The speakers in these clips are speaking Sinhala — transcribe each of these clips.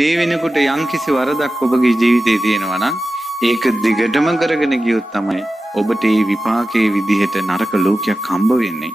මේ වෙනකොට යම්කිසි වරදක් ඔබගේ ජීවිතේ තියෙනවා නම් ඒක දිගටම කරගෙන ගියොත් තමයි ඔබට ඒ විපාකයේ විදිහට නරක ලෝකයක් හම්බ වෙන්නේ.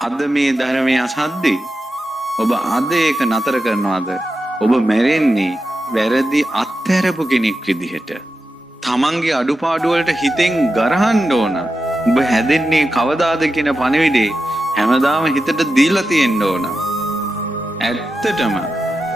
අද මේ ධර්මය අසද්දී ඔබ අද ඒක නතර කරනවාද? ඔබ මැරෙන්නේ වැරදි අත්හැරපු කෙනෙක් විදිහට. තමන්ගේ අඩුපාඩු වලට හිතෙන් ගරහන්න ඕන. ඔබ හැදෙන්නේ කවදාද කියන පණිවිඩේ හැමදාම හිතට දීලා තියෙන්න ඕන. ඇත්තටම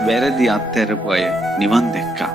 වැරදි අත්හැරපු අය නිවන් දැක්කා.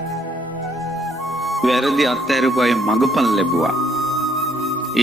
වැරදි අත්හැරපු අය මගපල් ලැබුවා.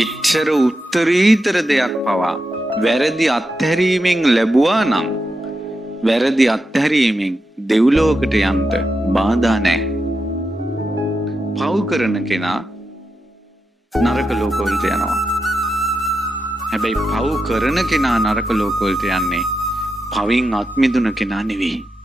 එච්චර උත්තරීතර දෙයක් පවා වැරදි අත්හැරීමෙන් ලැබුවා නම් වැරදි අත්හැරීමෙන් දෙව්ලෝකට යන්ට බාධා නෑ. පව් කරන කෙනා නරක ලෝකවලට යනවා. හැබැයි පව් කරන කෙනා නරක ලෝකවලට යන්නේ පවින් අත්මිදුන කෙනා නෙවෙයි.